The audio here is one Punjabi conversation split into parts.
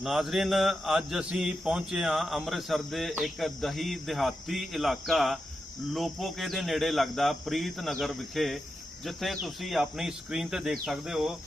ਨਾਜ਼ਰੀਨ, ਅੱਜ ਅਸੀਂ ਪਹੁੰਚੇ ਹਾਂ ਅੰਮ੍ਰਿਤਸਰ ਦੇ ਇੱਕ ਦਹੀ ਦਿਹਾਤੀ ਇਲਾਕਾ, ਲੋਪੋਕੇ ਦੇ ਨੇੜੇ ਲੱਗਦਾ ਪ੍ਰੀਤ ਨਗਰ ਵਿਖੇ, ਜਿੱਥੇ ਤੁਸੀਂ ਆਪਣੀ ਸਕਰੀਨ ਤੇ ਦੇਖ ਸਕਦੇ ਹੋ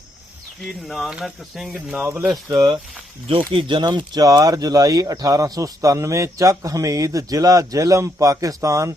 ਕਿ ਨਾਨਕ ਸਿੰਘ ਨਾਵਲਿਸਟ, ਜੋ ਕਿ ਜਨਮ 4 ਜੁਲਾਈ 1897 ਚੱਕ ਹਮੀਦ, ਜ਼ਿਲ੍ਹਾ ਜੇਲਮ, ਪਾਕਿਸਤਾਨ,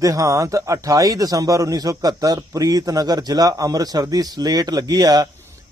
ਦੇਹਾਂਤ 28 ਦਸੰਬਰ 1971 ਪ੍ਰੀਤ ਨਗਰ ਜ਼ਿਲ੍ਹਾ ਅੰਮ੍ਰਿਤਸਰ ਦੀ ਸਲੇਟ ਲੱਗੀ ਹੈ।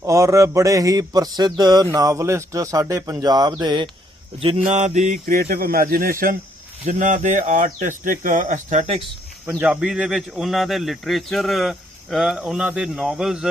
ਔਰ ਬੜੇ ਹੀ ਪ੍ਰਸਿੱਧ ਨਾਵਲਿਸਟ ਸਾਡੇ ਪੰਜਾਬ ਦੇ, ਜਿਨ੍ਹਾਂ ਦੀ ਕ੍ਰੀਏਟਿਵ ਇਮੇਜਿਨੇਸ਼ਨ ਜਿਨ੍ਹਾਂ ਦੇ ਆਰਟਿਸਟਿਕ ਐਸਥੈਟਿਕਸ ਪੰਜਾਬੀ ਦੇ ਵਿੱਚ ਉਹਨਾਂ ਦੇ ਲਿਟਰੇਚਰ ਉਹਨਾਂ ਦੇ ਨੋਵਲਸ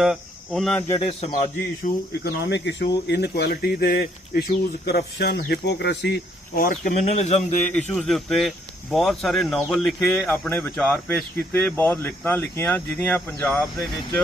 ਉਹਨਾਂ ਜਿਹੜੇ ਸਮਾਜੀ ਇਸ਼ੂ ਇਕਨੋਮਿਕ ਇਸ਼ੂ ਇਨਕੁਐਲਿਟੀ ਦੇ ਇਸ਼ੂਜ਼ ਕਰਪਸ਼ਨ ਹਿਪੋਕ੍ਰੇਸੀ ਔਰ ਕਮਿਊਨਲਿਜ਼ਮ ਦੇ ਇਸ਼ੂਜ਼ ਦੇ ਉੱਤੇ ਬਹੁਤ ਸਾਰੇ ਨੋਵਲ ਲਿਖੇ, ਆਪਣੇ ਵਿਚਾਰ ਪੇਸ਼ ਕੀਤੇ, ਬਹੁਤ ਲਿਖਤਾਂ ਲਿਖੀਆਂ, ਜਿਹਦੀਆਂ ਪੰਜਾਬ ਦੇ ਵਿੱਚ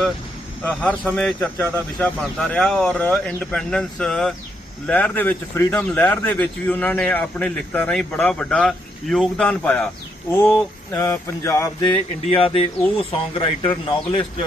ਹਰ ਸਮੇਂ ਚਰਚਾ ਦਾ ਵਿਸ਼ਾ ਬਣਦਾ ਰਿਹਾ ਔਰ ਇੰਡੀਪੈਂਡੈਂਸ ਲਹਿਰ ਦੇ ਵਿੱਚ ਫਰੀडम ਲਹਿਰ ਦੇ ਵਿੱਚ ਵੀ ਉਹਨਾਂ ਨੇ ਆਪਣੇ ਲਿਖਤਾਂ ਰਾਹੀਂ ਬੜਾ ਵੱਡਾ ਯੋਗਦਾਨ ਪਾਇਆ। ਉਹ ਪੰਜਾਬ ਦੇ ਇੰਡੀਆ ਦੇ ਉਹ ਸੌਂਗ ਰਾਈਟਰ ਨੋਵਲਿਸਟ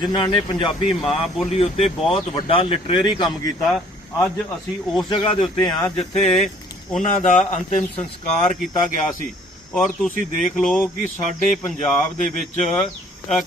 ਜਿਨ੍ਹਾਂ ਨੇ ਪੰਜਾਬੀ ਮਾਂ ਬੋਲੀ ਉੱਤੇ ਬਹੁਤ ਵੱਡਾ ਲਿਟਰੇਰੀ ਕੰਮ ਕੀਤਾ, ਅੱਜ ਅਸੀਂ ਉਸ ਜਗ੍ਹਾ ਦੇ ਉੱਤੇ ਹਾਂ ਜਿੱਥੇ ਉਹਨਾਂ ਦਾ ਅੰਤਿਮ ਸੰਸਕਾਰ ਕੀਤਾ ਗਿਆ ਸੀ। ਔਰ ਤੁਸੀਂ ਦੇਖ ਲਓ ਕਿ ਸਾਡੇ ਪੰਜਾਬ ਦੇ ਵਿੱਚ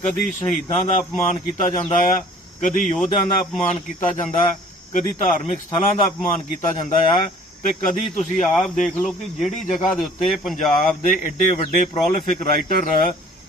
ਕਦੀ ਸ਼ਹੀਦਾਂ ਦਾ ਅਪਮਾਨ ਕੀਤਾ ਜਾਂਦਾ ਆ, ਕਦੀ ਯੋਧਿਆਂ ਦਾ ਅਪਮਾਨ ਕੀਤਾ ਜਾਂਦਾ, ਕਦੀ ਧਾਰਮਿਕ ਸਥਲਾਂ ਦਾ ਅਪਮਾਨ ਕੀਤਾ ਜਾਂਦਾ ਆ, ਤੇ ਕਦੀ ਤੁਸੀਂ ਆਪ ਦੇਖ ਲਓ ਕਿ ਜਿਹੜੀ ਜਗ੍ਹਾ ਦੇ ਉੱਤੇ ਪੰਜਾਬ ਦੇ ਐਡੇ ਵੱਡੇ ਪ੍ਰੋਲਿਫਿਕ ਰਾਈਟਰ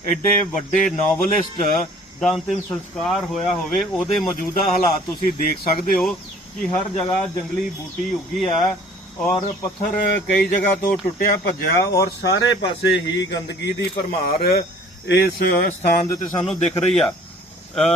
ਐਡੇ ਵੱਡੇ ਨੋਵਲਿਸਟ ਦਾ ਅੰਤਿਮ ਸੰਸਕਾਰ ਹੋਇਆ ਹੋਵੇ, ਉਹਦੇ ਮੌਜੂਦਾ ਹਾਲਾਤ ਤੁਸੀਂ ਦੇਖ ਸਕਦੇ ਹੋ ਕਿ ਹਰ ਜਗ੍ਹਾ ਜੰਗਲੀ ਬੂਟੀ ਉੱਗੀ ਆ ਔਰ ਪੱਥਰ ਕਈ ਜਗ੍ਹਾ ਤੋਂ ਟੁੱਟਿਆ ਭੱਜਿਆ ਔਰ ਸਾਰੇ ਪਾਸੇ ਹੀ ਗੰਦਗੀ ਦੀ ਭਰਮਾਰ ਇਸ ਸਥਾਨ ਦੇ ਉੱਤੇ ਸਾਨੂੰ ਦਿਖ ਰਹੀ ਆ।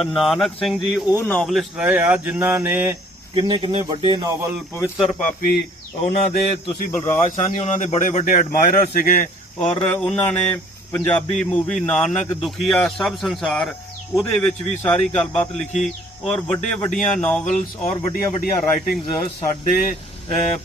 ਨਾਨਕ ਸਿੰਘ ਜੀ, ਉਹ ਨੋਵਲਿਸਟ ਰਹੇ ਆ, ਜਿਨ੍ਹਾਂ ਨੇ ਕਿੰਨੇ ਕਿੰਨੇ ਵੱਡੇ ਨੋਵਲ ਪਵਿੱਤਰ ਪਾਪੀ, ਉਹਨਾਂ ਦੇ, ਤੁਸੀਂ ਬਲਰਾਜ ਸਾਹਨੀ, ਉਹਨਾਂ ਦੇ ਬੜੇ ਵੱਡੇ ਐਡਮਾਇਰਰ ਸੀਗੇ ਔਰ ਉਹਨਾਂ ਨੇ ਪੰਜਾਬੀ ਮੂਵੀ ਨਾਨਕ, ਦੁਖੀਆ, ਸਭ ਸੰਸਾਰ, ਉਹਦੇ ਵਿੱਚ ਵੀ ਸਾਰੀ ਗੱਲਬਾਤ ਲਿਖੀ ਔਰ ਵੱਡੇ ਵੱਡੀਆਂ ਨੋਵਲਸ ਔਰ ਵੱਡੀਆਂ ਵੱਡੀਆਂ ਰਾਈਟਿੰਗਸ ਸਾਡੇ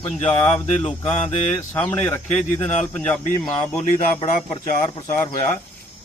ਪੰਜਾਬ ਦੇ ਲੋਕਾਂ ਦੇ ਸਾਹਮਣੇ ਰੱਖੇ, ਜਿਹਦੇ ਨਾਲ ਪੰਜਾਬੀ ਮਾਂ ਬੋਲੀ ਦਾ ਬੜਾ ਪ੍ਰਚਾਰ ਪ੍ਰਸਾਰ ਹੋਇਆ।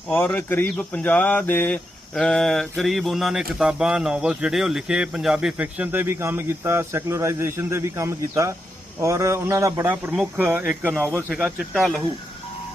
ਔਰ ਕਰੀਬ 50 ਦੇ ਕਰੀਬ ਉਹਨਾਂ ਨੇ ਕਿਤਾਬਾਂ ਨੋਵਲ ਜਿਹੜੇ ਉਹ ਲਿਖੇ, ਪੰਜਾਬੀ ਫਿਕਸ਼ਨ ਤੇ ਵੀ ਕੰਮ ਕੀਤਾ ਸੈਕੂਲਰਾਈਜੇਸ਼ਨ ਤੇ ਵੀ ਕੰਮ ਕੀਤਾ ਔਰ ਉਹਨਾਂ ਦਾ ਬੜਾ ਪ੍ਰਮੁੱਖ ਇੱਕ ਨੋਵਲ ਸੀਗਾ, ਚਿੱਟਾ ਲਹੂ।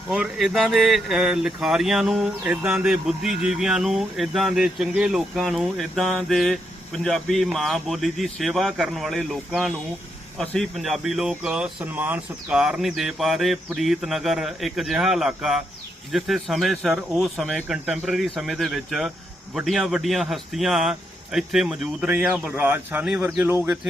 ਔਰ ਇਦਾਂ ਦੇ ਲਿਖਾਰੀਆਂ ਨੂੰ ਇਦਾਂ ਦੇ ਬੁੱਧੀਜੀਵੀਆਂ ਨੂੰ ਇਦਾਂ ਦੇ ਚੰਗੇ ਲੋਕਾਂ ਨੂੰ ਇਦਾਂ ਦੇ ਪੰਜਾਬੀ ਮਾਂ ਬੋਲੀ ਦੀ ਸੇਵਾ ਕਰਨ ਵਾਲੇ ਲੋਕਾਂ ਨੂੰ ਅਸੀਂ ਪੰਜਾਬੀ ਲੋਕ ਸਨਮਾਨ, ਸਤਕਾਰ ਨਹੀਂ ਦੇ ਪਾ ਰਹੇ। ਪ੍ਰੀਤ ਨਗਰ ਇੱਕ ਅਜਿਹਾ ਇਲਾਕਾ ਜਿੱਥੇ ਸਮੇਂ ਸਿਰ ਉਹ ਸਮੇਂ ਕੰਟੈਂਪਰੇਰੀ ਸਮੇਂ ਦੇ ਵਿੱਚ ਵੱਡੀਆਂ ਵੱਡੀਆਂ ਹਸਤੀਆਂ ਇੱਥੇ ਮੌਜੂਦ ਰਹੀਆਂ। ਬਲਰਾਜ ਸਾਨੀ ਵਰਗੇ ਲੋਕ ਇੱਥੇ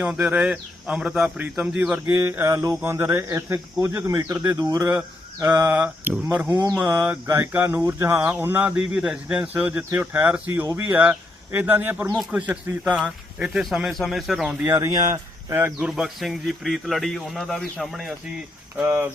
ਆਉਂਦੇ ਰਹੇ, ਅਮਰਤਾ ਪ੍ਰੀਤਮ ਜੀ ਵਰਗੇ ਲੋਕ ਆਉਂਦੇ ਰਹੇ। ਇੱਥੇ ਕੁਝ ਕੁ ਮੀਟਰ ਦੇ ਦੂਰ ਮਰਹੂਮ ਗਾਇਕਾ ਨੂਰ ਜਹਾਂ, ਉਹਨਾਂ ਦੀ ਵੀ ਰੈਜ਼ੀਡੈਂਸ ਜਿੱਥੇ ਉਹ ਠਹਿਰ ਸੀ, ਉਹ ਵੀ ਹੈ। ਇਦਾਂ ਦੀਆਂ ਪ੍ਰਮੁੱਖ ਸ਼ਖਸੀਅਤਾਂ ਇੱਥੇ ਸਮੇਂ-ਸਮੇਂ ਸਿਰ ਆਉਂਦੀਆਂ ਰਹੀਆਂ। ਗੁਰਬਖਸ਼ ਸਿੰਘ ਜੀ ਪ੍ਰੀਤ ਲੜੀ ਉਹਨਾਂ ਦਾ ਵੀ ਸਾਹਮਣੇ ਅਸੀਂ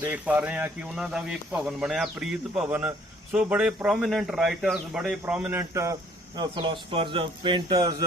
ਦੇਖ ਪਾ ਰਹੇ ਹਾਂ ਕਿ ਉਹਨਾਂ ਦਾ ਵੀ ਇੱਕ ਭਵਨ ਬਣਿਆ ਪ੍ਰੀਤ ਭਵਨ। ਸੋ ਬੜੇ ਪ੍ਰੋਮਿਨੈਂਟ ਰਾਈਟਰਸ ਬੜੇ ਪ੍ਰੋਮਿਨੈਂਟ ਫਿਲਾਸਫਰਸ ਪੇਂਟਰਸ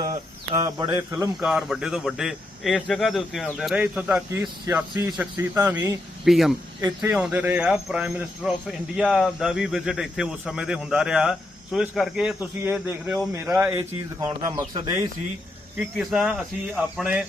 ਬੜੇ ਫਿਲਮਕਾਰ ਵੱਡੇ ਤੋਂ ਵੱਡੇ ਇਸ ਜਗ੍ਹਾ ਦੇ ਉੱਤੇ ਆਉਂਦੇ ਰਹੇ। ਇੱਥੋਂ ਤੱਕ ਕਿ ਸਿਆਸੀ ਸ਼ਖਸੀਅਤਾਂ ਵੀ ਪੀਐਮ। ਇੱਥੇ ਆਉਂਦੇ ਰਹੇ ਆ। ਪ੍ਰਾਈਮ ਮਿਨਿਸਟਰ ਆਫ ਇੰਡੀਆ ਦਾ ਵੀ ਵਿਜ਼ਿਟ ਇੱਥੇ ਉਸ ਸਮੇਂ ਦੇ ਹੁੰਦਾ ਰਿਹਾ। ਸੋ ਇਸ ਕਰਕੇ ਤੁਸੀਂ ਇਹ ਦੇਖ ਰਹੇ ਹੋ ਮੇਰਾ ਇਹ ਚੀਜ਼ ਦਿਖਾਉਣ ਦਾ ਮਕਸਦ ਇਹ ਸੀ ਕਿ ਕਿਸ ਅਸੀਂ ਆਪਣੇ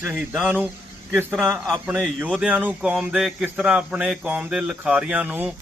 ਸ਼ਹੀਦਾਂ ਨੂੰ ਕਿਸ ਤਰ੍ਹਾਂ ਆਪਣੇ ਯੋਧਿਆਂ ਨੂੰ, ਕੌਮ ਦੇ ਕਿਸ ਤਰ੍ਹਾਂ ਆਪਣੇ ਕੌਮ ਦੇ ਲਿਖਾਰੀਆਂ ਨੂੰ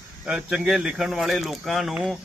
ਚੰਗੇ ਲਿਖਣ ਵਾਲੇ ਲੋਕਾਂ ਨੂੰ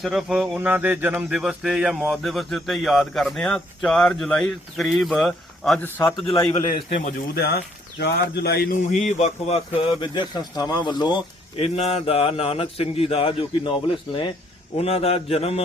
ਸਿਰਫ ਉਹਨਾਂ ਦੇ ਜਨਮ ਦਿਵਸ ਤੇ ਜਾਂ ਮੌਤ ਦਿਵਸ ਦੇ ਉੱਤੇ ਯਾਦ ਕਰਦੇ ਹਾਂ। 4 ਜੁਲਾਈ ਤਕਰੀਬ ਅੱਜ 7 ਜੁਲਾਈ ਵੇਲੇ ਇੱਥੇ ਮੌਜੂਦ ਹਾਂ। 4 ਜੁਲਾਈ ਨੂੰ ਹੀ ਵੱਖ-ਵੱਖ ਵਿਦਿਅਕ ਸੰਸਥਾਵਾਂ ਵੱਲੋਂ ਇਹਨਾਂ ਦਾ, ਨਾਨਕ ਸਿੰਘ ਜੀ ਦਾ, ਜੋ ਕਿ ਨੋਵਲਿਸਟ ਨੇ, ਉਹਨਾਂ ਦਾ ਜਨਮ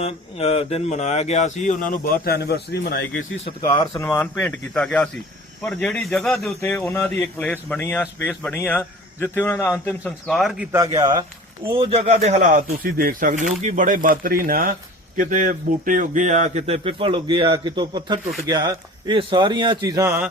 ਦਿਨ ਮਨਾਇਆ ਗਿਆ ਸੀ। ਉਹਨਾਂ ਨੂੰ ਬਰਥ ਐਨੀਵਰਸਰੀ ਮਨਾਈ ਗਈ ਸੀ। ਸਤਿਕਾਰ ਸਨਮਾਨ ਭੇਂਟ ਕੀਤਾ ਗਿਆ ਸੀ। ਪਰ ਜਿਹੜੀ ਜਗ੍ਹਾ ਦੇ ਉੱਤੇ ਉਹਨਾਂ ਦੀ ਇੱਕ ਪਲੇਸ ਬਣੀ ਆ ਸਪੇਸ ਬਣੀ ਆ, ਜਿੱਥੇ ਉਹਨਾਂ ਦਾ ਅੰਤਿਮ ਸੰਸਕਾਰ ਕੀਤਾ ਗਿਆ, ਉਹ ਜਗ੍ਹਾ ਦੇ ਹਾਲਾਤ ਤੁਸੀਂ ਦੇਖ ਸਕਦੇ ਹੋ ਕਿ ਬੜੇ ਬਦਤਰੀਨ ਆ। ਕਿਤੇ ਬੂਟੇ ਉੱਗੇ ਆ, ਕਿਤੇ ਪਿੱਪਲ ਉੱਗੇ ਆ, ਕਿਤੋਂ ਪੱਥਰ ਟੁੱਟ ਗਿਆ। ਇਹ ਸਾਰੀਆਂ ਚੀਜ਼ਾਂ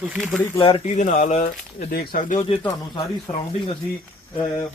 ਤੁਸੀਂ ਬੜੀ ਕਲੈਰਿਟੀ ਦੇ ਨਾਲ ਦੇਖ ਸਕਦੇ ਹੋ। ਜੇ ਤੁਹਾਨੂੰ ਸਾਰੀ ਸਰਾਊਂਡਿੰਗ ਅਸੀਂ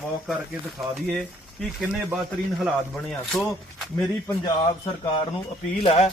ਵਾਕ ਕਰਕੇ ਦਿਖਾ ਦਈਏ ਕਿ ਕਿੰਨੇ ਬਦਤਰੀਨ ਹਾਲਾਤ ਬਣੇ ਆ। ਸੋ ਮੇਰੀ ਪੰਜਾਬ ਸਰਕਾਰ ਨੂੰ ਅਪੀਲ ਹੈ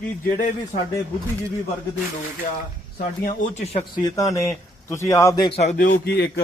ਕਿ ਜਿਹੜੇ ਵੀ ਸਾਡੇ ਬੁੱਧੀਜੀਵੀ ਵਰਗ ਦੇ ਲੋਕ ਆ ਸਾਡੀਆਂ ਉੱਚ ਸ਼ਖਸੀਅਤਾਂ ਨੇ, ਤੁਸੀਂ ਆਪ ਦੇਖ ਸਕਦੇ ਹੋ ਕਿ ਇੱਕ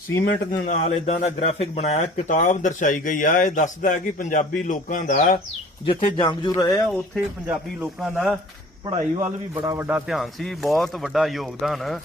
ਸੀਮੈਂਟ ਦੇ ਨਾਲ ਇਦਾਂ ਦਾ ਗ੍ਰਾਫਿਕ ਬਣਾਇਆ, ਕਿਤਾਬ ਦਰਸਾਈ ਗਈ ਆ। ਇਹ ਦੱਸਦਾ ਹੈ ਕਿ ਪੰਜਾਬੀ ਲੋਕਾਂ ਦਾ ਜਿੱਥੇ ਜੰਗਜੂ ਰਹੇ ਆ, ਉੱਥੇ ਪੰਜਾਬੀ ਲੋਕਾਂ ਦਾ ਪੜ੍ਹਾਈ ਵੱਲ ਵੀ ਬੜਾ ਵੱਡਾ ਧਿਆਨ ਸੀ, ਬਹੁਤ ਵੱਡਾ ਯੋਗਦਾਨ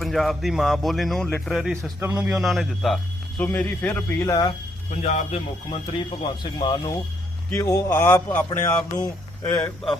ਪੰਜਾਬ ਦੀ ਮਾਂ ਬੋਲੀ ਨੂੰ ਲਿਟਰੇਰੀ ਸਿਸਟਮ ਨੂੰ ਵੀ ਉਹਨਾਂ ਨੇ ਦਿੱਤਾ। ਸੋ ਮੇਰੀ ਫਿਰ ਅਪੀਲ ਹੈ, ਪੰਜਾਬ ਦੇ ਮੁੱਖ ਮੰਤਰੀ ਭਗਵੰਤ ਸਿੰਘ ਮਾਨ ਨੂੰ, ਕਿ ਉਹ ਆਪ ਆਪਣੇ ਆਪ ਨੂੰ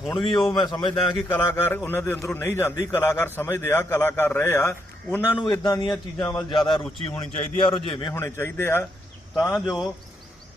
ਹੁਣ ਵੀ ਉਹ ਮੈਂ ਸਮਝਦਾ ਕਿ ਕਲਾਕਾਰ ਉਹਨਾਂ ਦੇ ਅੰਦਰੋਂ ਨਹੀਂ ਜਾਂਦੀ, ਕਲਾਕਾਰ ਸਮਝਦੇ ਆ, ਕਲਾਕਾਰ ਰਹੇ ਆ। ਉਹਨਾਂ ਨੂੰ ਇਦਾਂ ਦੀਆਂ ਚੀਜ਼ਾਂ ਵੱਲ ਜ਼ਿਆਦਾ ਰੁਚੀ ਹੋਣੀ ਚਾਹੀਦੀ ਆ ਰੁਝੇਵੇਂ ਹੋਣੇ ਚਾਹੀਦੇ ਆ। ਤਾਂ ਜੋ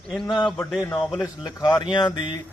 ਇਹਨਾਂ ਵੱਡੇ ਨੋਵਲਿਸਟ ਲਿਖਾਰੀਆਂ ਦੀ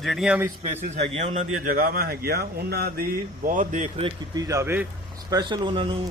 ਜਿਹੜੀਆਂ ਵੀ ਸਪੇਸਿਸ ਹੈਗੀਆਂ, ਉਹਨਾਂ ਦੀਆਂ ਜਗ੍ਹਾਵਾਂ ਹੈਗੀਆਂ, ਉਹਨਾਂ ਦੀ ਬਹੁਤ ਦੇਖ-ਰੇਖ ਕੀਤੀ ਜਾਵੇ। ਸਪੈਸ਼ਲ ਉਹਨਾਂ ਨੂੰ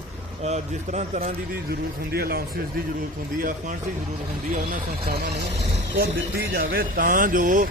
ਜਿਸ ਤਰ੍ਹਾਂ ਤਰ੍ਹਾਂ ਦੀ ਵੀ ਜ਼ਰੂਰਤ ਹੁੰਦੀ ਹੈ ਅਲਾਉਂਸਸ ਦੀ ਜ਼ਰੂਰਤ ਹੁੰਦੀ ਹੈ ਫੰਡਸ ਦੀ ਜ਼ਰੂਰਤ ਹੁੰਦੀ ਹੈ ਉਹਨਾਂ ਸੰਸਥਾਵਾਂ ਨੂੰ ਉਹ ਦਿੱਤੀ ਜਾਵੇ ਤਾਂ ਜੋ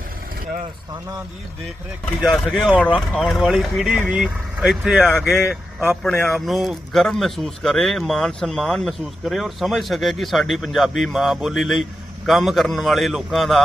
ਸਥਾਨਾਂ ਦੀ ਦੇਖ-ਰੇਖ ਕੀਤੀ ਜਾ ਸਕੇ ਔਰ ਆਉਣ ਵਾਲੀ ਪੀੜ੍ਹੀ ਵੀ ਇੱਥੇ ਆ ਕੇ ਆਪਣੇ ਆਪ ਨੂੰ ਗਰਵ ਮਹਿਸੂਸ ਕਰੇ, ਮਾਣ ਸਨਮਾਨ ਮਹਿਸੂਸ ਕਰੇ ਔਰ ਸਮਝ ਸਕੇ ਕਿ ਸਾਡੀ ਪੰਜਾਬੀ ਮਾਂ ਬੋਲੀ ਲਈ ਕੰਮ ਕਰਨ ਵਾਲੇ ਲੋਕਾਂ ਦਾ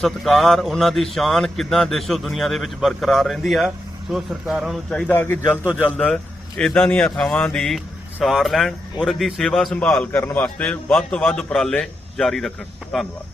ਸਤਕਾਰ, ਉਹਨਾਂ ਦੀ ਸ਼ਾਨ ਕਿੱਦਾਂ ਦੇਸ਼ੋ ਦੁਨੀਆ ਦੇ ਵਿੱਚ ਬਰਕਰਾਰ ਰਹਿੰਦੀ ਆ। ਸੋ ਸਰਕਾਰਾਂ ਨੂੰ ਚਾਹੀਦਾ ਕਿ ਜਲਦ ਤੋਂ ਜਲਦ ਇਦਾਂ ਦੀਆਂ ਥਾਵਾਂ ਦੀ ਸਾਰ ਲੈਣ ਔਰ ਇਹਦੀ ਸੇਵਾ ਸੰਭਾਲ ਕਰਨ ਵਾਸਤੇ ਵੱਧ ਤੋਂ ਵੱਧ ਉਪਰਾਲੇ ਜਾਰੀ ਰੱਖਣ। ਧੰਨਵਾਦ।